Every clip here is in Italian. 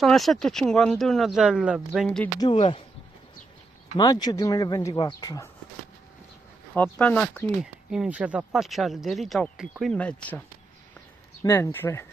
Sono le 7.51 del 22 maggio 2024. Ho appena qui iniziato a facciare dei ritocchi qui in mezzo, mentre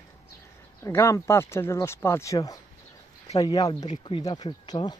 gran parte dello spazio tra gli alberi qui da frutto,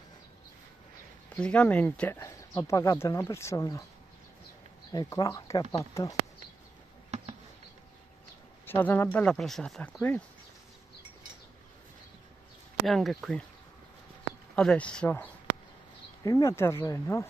praticamente ho pagato una persona e qua che ha fatto c'è stata una bella prasata qui e anche qui. Adesso. Il mio terreno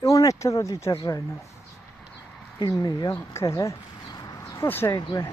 è un ettaro di terreno. Il mio che prosegue.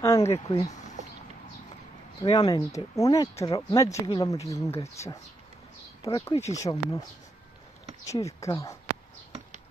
Anche qui. Ovviamente un ettaro mezzo chilometro di lunghezza. Però qui ci sono circa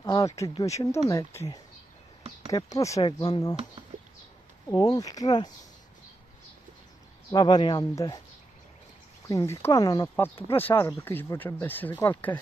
altri 200 metri che proseguono oltre la variante. Quindi qua non ho fatto presare perché ci potrebbe essere qualche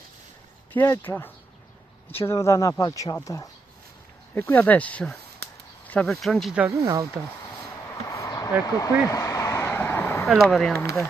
pietra e ci devo dare una falciata e qui adesso sta per transitare un'auto ecco qui è la variante.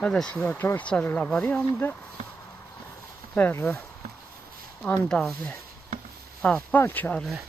Adesso devo attraversare la variante per andare a falciare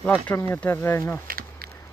l'altro mio terreno.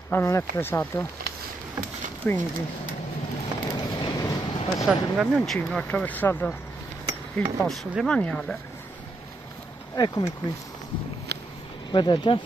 Ma non è presato quindi passato un camioncino, ho attraversato il passo demaniale, eccomi qui, vedete?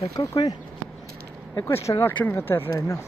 Ecco qui, e questo è l'altro mio terreno,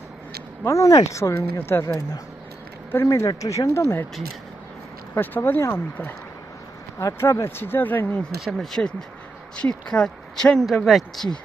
ma non è solo il mio terreno, per 1300 metri questa variante attraverso i terreni, mi sembra circa 100 vecchi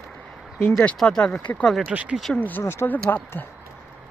intestati perché qua le trascrizioni sono state fatte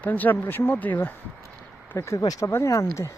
per un semplice motivo perché questa variante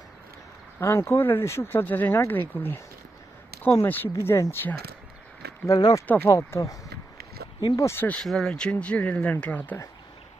ha ancora risultati agricoli come si evidenzia dall'ortofoto in possesso delle agenzie delle entrate.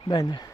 Bene.